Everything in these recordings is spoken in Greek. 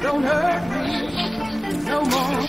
Don't hurt me no more.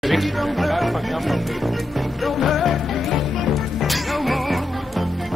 Don't hurt me. Don't hurt me no more.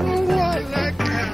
Ooh, I like that.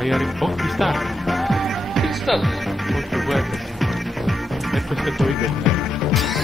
Hay algo. Oh, está. Está. Muito bem. Depois que eu tô indo.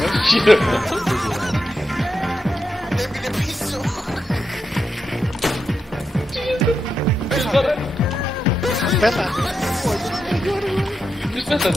Mentira. despertar. Despertando.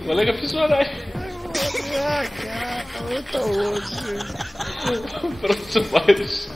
O colega fez chorar. Ah, caraca, muito louco. Pronto, mais.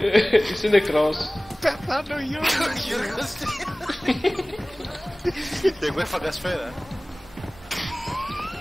Eh, isso é necrosso. Tá no Yuri. Yuri, gostei. Pegou e fagasfeira. Né?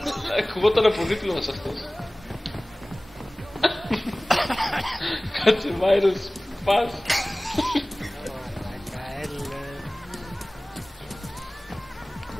Εγώ έφαγα σφαίρα. Ακουγόταν από δίπλα μας αυτός. Κάτσε Μάιρος. Πας.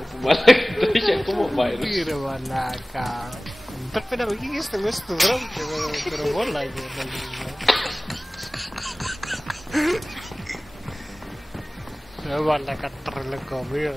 Όπου μαλάκα το έχει ακόμα ο Μάιρος. Τι ρε μαλάκα. Πρέπει να βγήκες μέσα του δρόμου και με πυροβόλαγε. Ρε μαλάκα τρελοκομείο.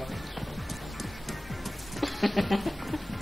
Κάτσε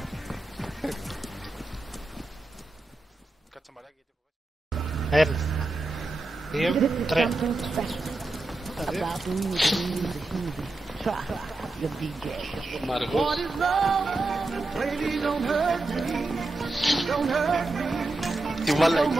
μαλάκι.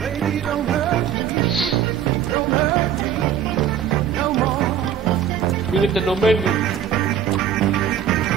Baby, don't hurt me. Don't hurt me no more. Μείνετε ενωμένοι.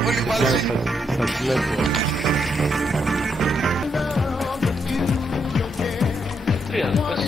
Όλοι Γεια μαζί. σας, σας βλέπω. entre aspas.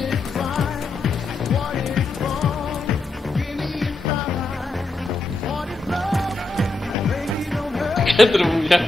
Cadre mulher.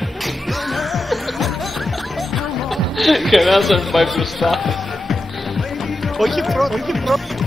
Criança vai pro saco. Hoje pronto, que pronto.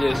Yes.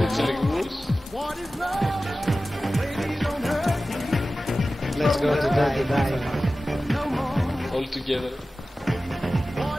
It's like this. Let's go to die, die. All together.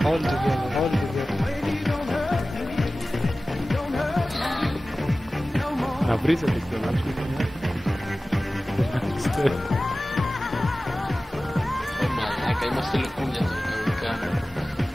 All together, all together. Να βρίζετε κιόλας. Είστε- Ω μαλάκα, είμαστε λοκούνια τώρα κανονικά.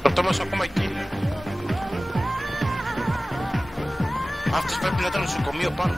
Το πτώμα σου ακόμα εκεί είναι. Αυτός πρέπει να ήταν νοσοκομείο πάνω.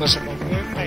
Νοσοκομείο, ναι.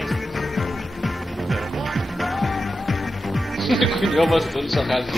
Κουνιόμαστε όλοι σαν χάζι.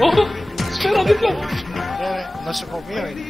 Ω, σφαίρα δίπλα μου. Ρε, ρε, νοσοκομείο είναι.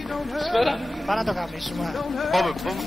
Σφαίρα. Πάμε να το καμίσουμε. Πάμε, πάμε.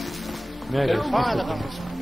Ναι, ρε, Πάμε να το καμίσουμε.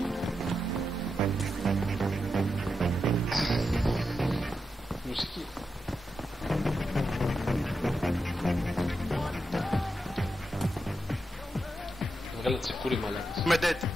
Βγάλα τσεκούρι μαλάκας. Με dead.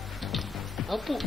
Α, πού;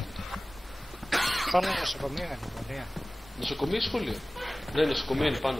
Πάμε νοσοκομείο είναι. Ωραία. Νοσοκομείο ή σχολείο; Ναι, νοσοκομείο είναι πάνω.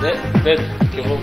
Ναι, ναι, κι εγώ.